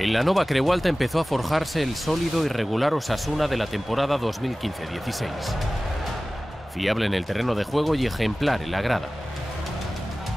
En la Nova Creualta empezó a forjarse el sólido y regular Osasuna de la temporada 2015-16. Fiable en el terreno de juego y ejemplar en la grada.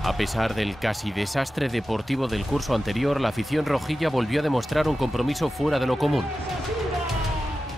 A pesar del casi desastre deportivo del curso anterior, la afición rojilla volvió a demostrar un compromiso fuera de lo común.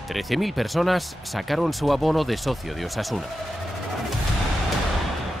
13.000 personas sacaron su abono de socio de Osasuna.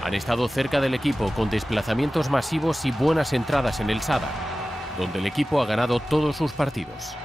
Han estado cerca del equipo con desplazamientos masivos y buenas entradas en el Sada, donde el equipo ha ganado todos sus partidos.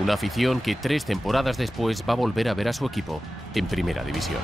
Una afición que tres temporadas después va a volver a ver a su equipo en Primera División.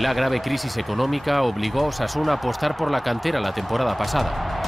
La grave crisis económica obligó a Osasuna a apostar por la cantera la temporada pasada.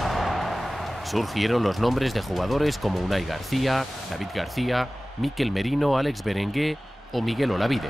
Surgieron los nombres de jugadores como Unai García, David García, Miquel Merino, Alex Berengué o Miguel Olavide.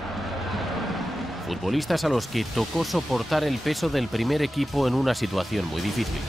Futbolistas a los que tocó soportar el peso del primer equipo en una situación muy difícil.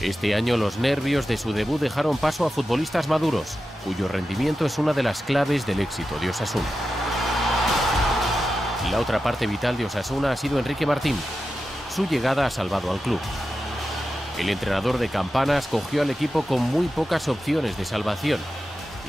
Este año los nervios de su debut dejaron paso a futbolistas maduros, cuyo rendimiento es una de las claves del éxito de Osasuna. La otra parte vital de Osasuna ha sido Enrique Martín. Su llegada ha salvado al club. El entrenador de Campanas cogió al equipo con muy pocas opciones de salvación.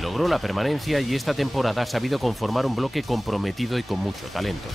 Logró la permanencia y esta temporada ha sabido conformar un bloque comprometido y con mucho talento.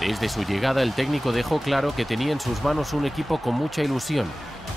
Desde su llegada el técnico dejó claro que tenía en sus manos un equipo con mucha ilusión,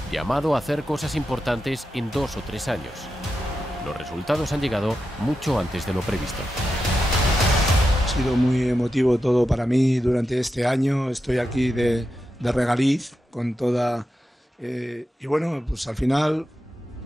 llamado a hacer cosas importantes en dos o tres años. Los resultados han llegado mucho antes de lo previsto. Ha sido muy emotivo todo para mí durante este año. Estoy aquí de, de regaliz con toda... Eh, y bueno, pues al final,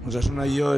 Osasuna y yo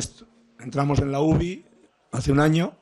entramos en la UBI hace un año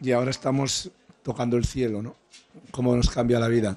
y ahora estamos tocando el cielo, ¿no? Cómo nos cambia la vida.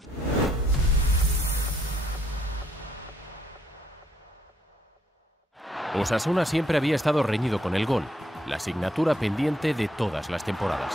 Osasuna siempre había estado reñido con el gol, la asignatura pendiente de todas las temporadas.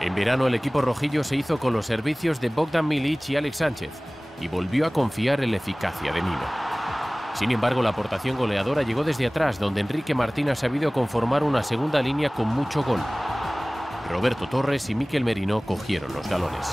En verano el equipo rojillo se hizo con los servicios de Bogdan Milic y Alex Sánchez y volvió a confiar en la eficacia de Nilo. Sin embargo, la aportación goleadora llegó desde atrás, donde Enrique Martín ha sabido conformar una segunda línea con mucho gol. Roberto Torres y Miquel Merino cogieron los galones.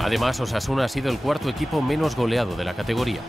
Además, Osasuna ha sido el cuarto equipo menos goleado de la categoría.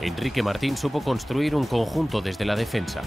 Enrique Martín supo construir un conjunto desde la defensa.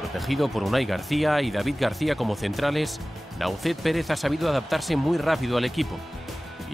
Protegido por Unai García y David García como centrales, Naucet Pérez ha sabido adaptarse muy rápido al equipo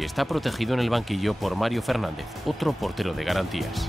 y está protegido en el banquillo por Mario Fernández, otro portero de garantías.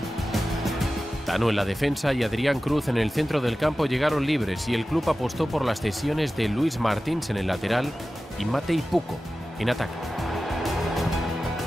Tano en la defensa y Adrián Cruz en el centro del campo llegaron libres y el club apostó por las cesiones de Luis Martins en el lateral y Matei Puco en ataque.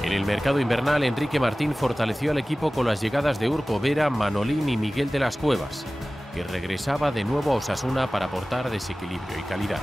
En el mercado invernal, Enrique Martín fortaleció al equipo con las llegadas de Urco Vera, Manolín y Miguel de las Cuevas, que regresaba de nuevo a Osasuna para aportar desequilibrio y calidad.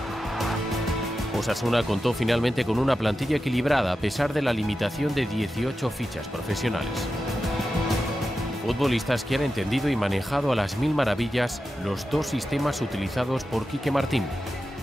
Osasuna contó finalmente con una plantilla equilibrada a pesar de la limitación de 18 fichas profesionales. Futbolistas que han entendido y manejado a las mil maravillas los dos sistemas utilizados por Quique Martín,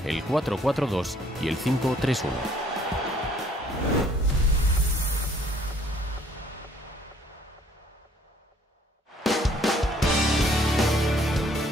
el 4-4-2 y el 5-3-1.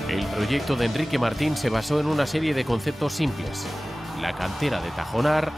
El proyecto de Enrique Martín se basó en una serie de conceptos simples, la cantera de Tajonar,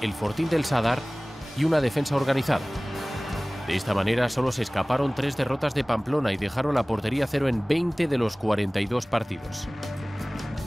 el fortín del Sadar y una defensa organizada. De esta manera solo se escaparon tres derrotas de Pamplona y dejaron la portería cero en 20 de los 42 partidos.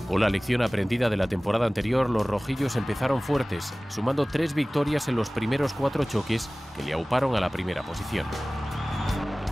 Con la lección aprendida de la temporada anterior, los rojillos empezaron fuertes, sumando tres victorias en los primeros cuatro choques que le auparon a la primera posición.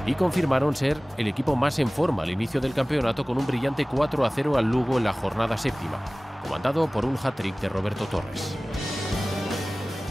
Y confirmaron ser el equipo más en forma al inicio del campeonato con un brillante 4 a 0 al Lugo en la jornada séptima, comandado por un hat-trick de Roberto Torres.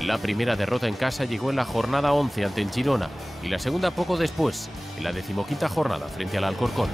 La primera derrota en casa llegó en la jornada 11 ante el Girona y la segunda poco después, en la decimoquinta jornada frente al Alcorcón.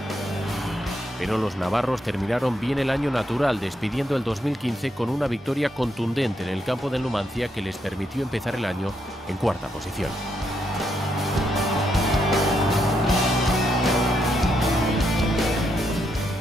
Pero los navarros terminaron bien el año natural, despidiendo el 2015 con una victoria contundente en el campo de Numancia que les permitió empezar el año en cuarta posición.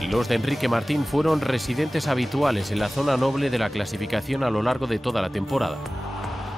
Los de Enrique Martín fueron residentes habituales en la zona noble de la clasificación a lo largo de toda la temporada.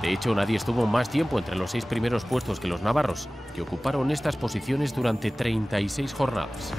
De hecho, nadie estuvo más tiempo entre los seis primeros puestos que los navarros, que ocuparon estas posiciones durante 36 jornadas.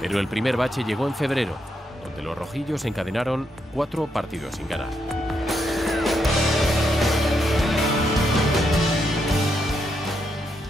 Pero el primer bache llegó en febrero, donde los rojillos encadenaron cuatro partidos sin ganar.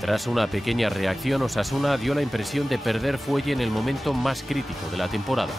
Tras una pequeña reacción, Osasuna dio la impresión de perder fuelle en el momento más crítico de la temporada.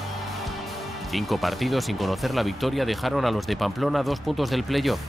Cinco partidos sin conocer la victoria dejaron a los de Pamplona dos puntos del playoff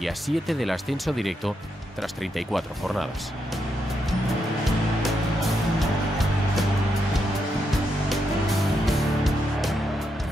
y a siete del ascenso directo tras 34 jornadas.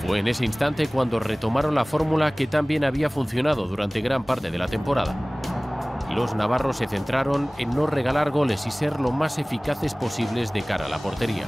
Fue en ese instante cuando retomaron la fórmula que también había funcionado durante gran parte de la temporada los navarros se centraron en no regalar goles y ser lo más eficaces posibles de cara a la portería.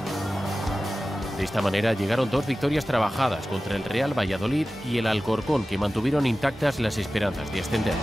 De esta manera llegaron dos victorias trabajadas contra el Real Valladolid y el Alcorcón que mantuvieron intactas las esperanzas de ascender.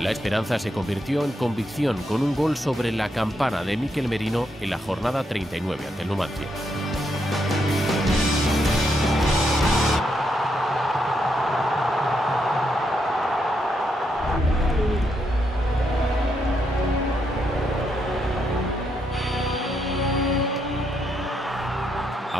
La esperanza se convirtió en convicción con un gol sobre la campana de Miquel Merino en la jornada 39 ante el Numancia.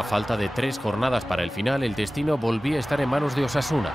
Falta de tres jornadas para el final, el destino volvía a estar en manos de Osasuna,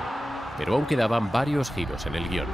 pero aún quedaban varios giros en el guion.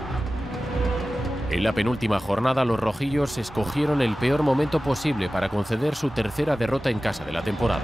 En la penúltima jornada, los rojillos escogieron el peor momento posible para conceder su tercera derrota en casa de la temporada.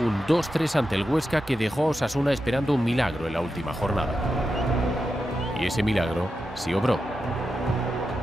Un 2-3 ante el Huesca que dejó Osasuna esperando un milagro en la última jornada. Y ese milagro sí obró.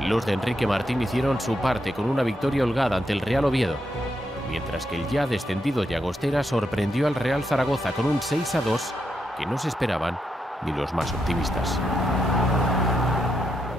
Los de Enrique Martín hicieron su parte con una victoria holgada ante el Real Oviedo, mientras que el ya descendido Llagostera sorprendió al Real Zaragoza con un 6 a 2 que no se esperaban ni los más optimistas.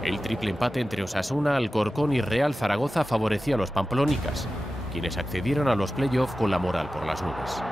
El triple empate entre Osasuna, Alcorcón y Real Zaragoza favoreció a los pamplónicas, quienes accedieron a los playoffs con la moral por las nubes.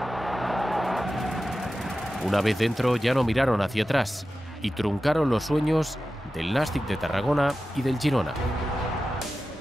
Una vez dentro ya no miraron hacia atrás y truncaron los sueños del Nastic de Tarragona y del Girona.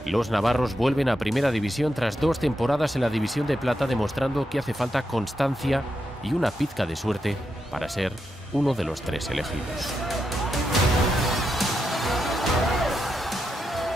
Los navarros vuelven a Primera División tras dos temporadas en la División de Plata demostrando que hace falta constancia y una pizca de suerte para ser uno de los tres elegidos.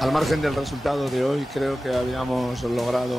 Al margen del resultado de hoy, creo que habíamos logrado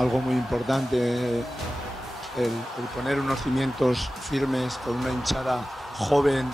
algo muy importante, el, poner unos cimientos firmes con una hinchada joven,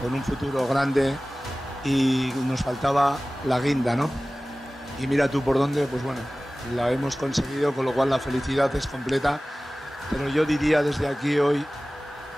con un futuro grande y nos faltaba la guinda, ¿no? Y mira tú por dónde, pues bueno, la hemos conseguido, con lo cual la felicidad es completa. Pero yo diría desde aquí hoy,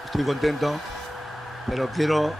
estoy contento, pero quiero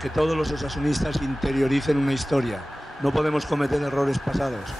que todos los osasunistas interioricen una historia. No podemos cometer errores pasados.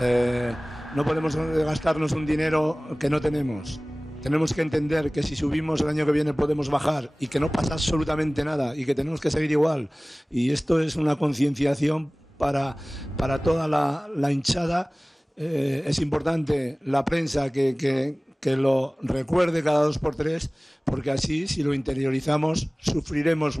Eh, no podemos gastarnos un dinero que no tenemos. Tenemos que entender que si subimos el año que viene podemos bajar y que no pasa absolutamente nada y que tenemos que seguir igual. Y esto es una concienciación para, para toda la, hinchada. Eh, es importante la prensa que, que, lo recuerde cada dos por tres, porque así, si lo interiorizamos, sufriremos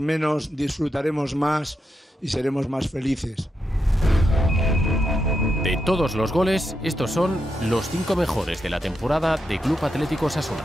menos, disfrutaremos más y seremos más felices. De todos los goles, estos son los cinco mejores de la temporada de Club Atlético Sasuna.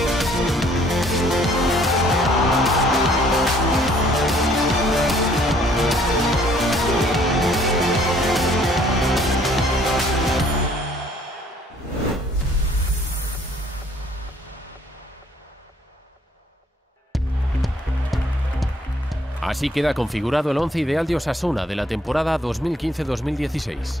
Así queda configurado el once ideal de Osasuna de la temporada 2015-2016.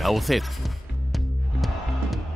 Naucet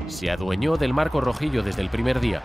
se adueñó del marco rojillo desde el primer día.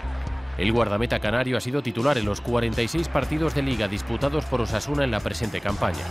El guardameta canario ha sido titular en los 46 partidos de liga disputados por Osasuna en la presente campaña.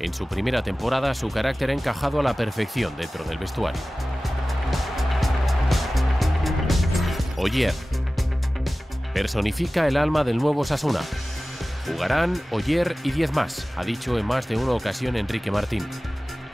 En su primera temporada su carácter ha encajado a la perfección dentro del vestuario. Oyer personifica el alma del nuevo Osasuna. Jugarán Oyer y 10 más, ha dicho en más de una ocasión Enrique Martín.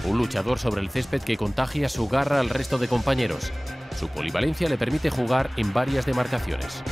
Un luchador sobre el césped que contagia su garra al resto de compañeros. Su polivalencia le permite jugar en varias demarcaciones.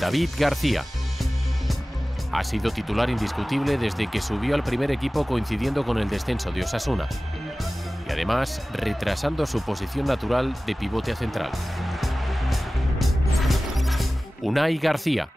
David García. Ha sido titular indiscutible desde que subió al primer equipo coincidiendo con el descenso de Osasuna. Y además retrasando su posición natural de pivote a central. Unai García.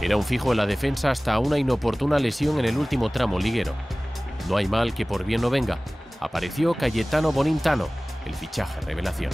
Era un fijo en la defensa hasta una inoportuna lesión en el último tramo liguero. No hay mal que por bien no venga. Apareció Cayetano Bonintano, el fichaje revelación.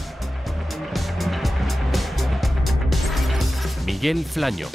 Miguel Flaño.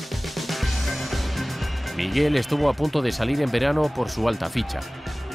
Miguel estuvo a punto de salir en verano por su alta ficha.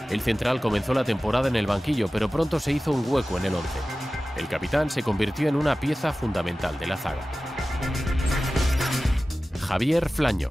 El central comenzó la temporada en el banquillo, pero pronto se hizo un hueco en el once. El capitán se convirtió en una pieza fundamental de la zaga. Javier Flaño.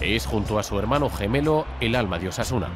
Es, junto a su hermano gemelo, el alma de Osasuna.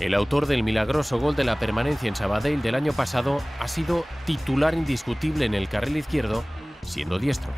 El autor del milagroso gol de la permanencia en Sabadell del año pasado ha sido titular indiscutible en el carril izquierdo, siendo diestro.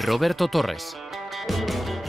Roberto Torres.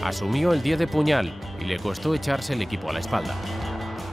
Asumió el 10 de puñal y le costó echarse el equipo a la espalda.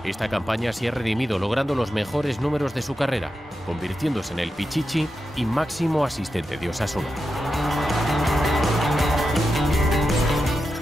Esta campaña se ha redimido logrando los mejores números de su carrera, convirtiéndose en el pichichi y máximo asistente de Osasuna.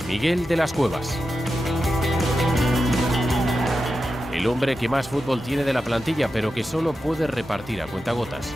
Miguel de las Cuevas. El hombre que más fútbol tiene de la plantilla, pero que solo puede repartir a cuentagotas.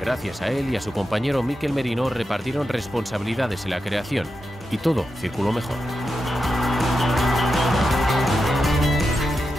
Gracias a él y a su compañero Miquel Merino repartieron responsabilidades en la creación y todo circuló mejor.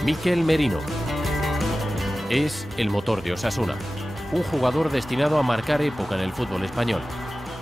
Miquel Merino es el motor de Osasuna, un jugador destinado a marcar época en el fútbol español.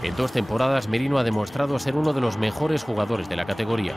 En dos temporadas Merino ha demostrado ser uno de los mejores jugadores de la categoría.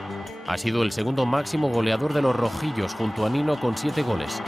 Ha sido el segundo máximo goleador de los rojillos junto a Nino con siete goles.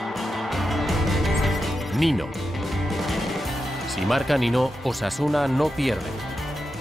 Nino, si marca Nino, Osasuna no pierde.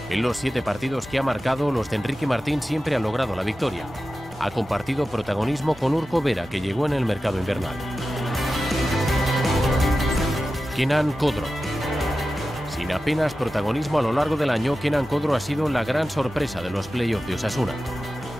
En los siete partidos que ha marcado, los de Enrique Martín siempre han logrado la victoria. Ha compartido protagonismo con Urco Vera, que llegó en el mercado invernal. Kenan Codro. Sin apenas protagonismo a lo largo del año, Kenan Codro ha sido la gran sorpresa de los playoffs de Osasuna.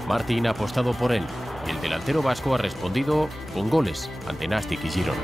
Martín ha apostado por él y el delantero vasco ha respondido con goles ante Nastic y Girona.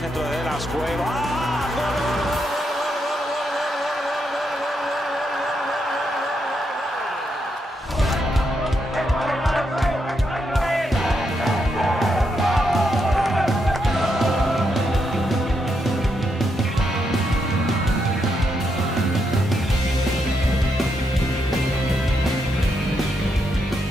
centro de las cuevas.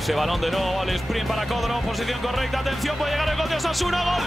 Ese balón de nuevo al sprint para Codro, posición correcta, atención, puede llegar el gol de Osasuna, gol.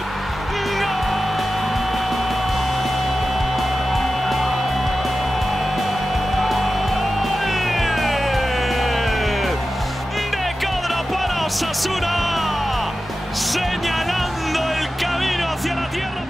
Para Osasuna, señalando el camino hacia la tierra.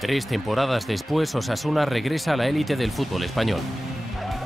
Tres temporadas después, Osasuna regresa a la élite del fútbol español.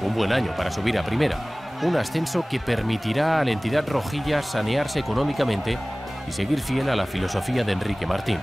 Un buen año para subir a primera. Un ascenso que permitirá a la entidad rojilla sanearse económicamente y seguir fiel a la filosofía de Enrique Martín,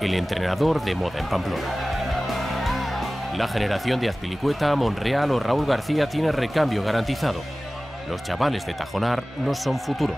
el entrenador de moda en Pamplona. La generación de Azpilicueta, Monreal o Raúl García tiene recambio garantizado. Los chavales de Tajonar no son futuro,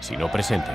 sino presente.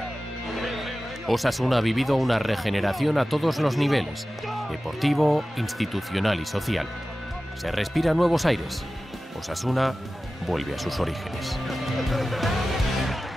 Osasuna ha vivido una regeneración a todos los niveles, deportivo, institucional y social. Se respira nuevos aires. Osasuna vuelve a sus orígenes.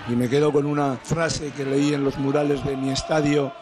Y me quedo con una frase que leí en los murales de mi estadio,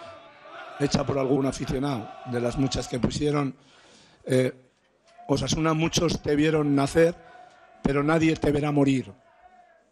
hecha por algún aficionado, de las muchas que pusieron. Eh, Osasuna, muchos te vieron nacer, pero nadie te verá morir.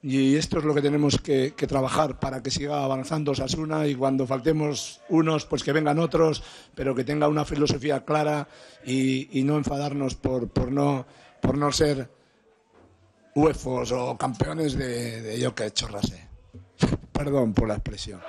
Y esto es lo que tenemos que, que, trabajar para que siga avanzando Osasuna y cuando faltemos unos, pues que vengan otros, pero que tenga una filosofía clara y, y no enfadarnos por, por, no, por no ser UEFOs o campeones de, de yo que chorrase. Perdón por la expresión.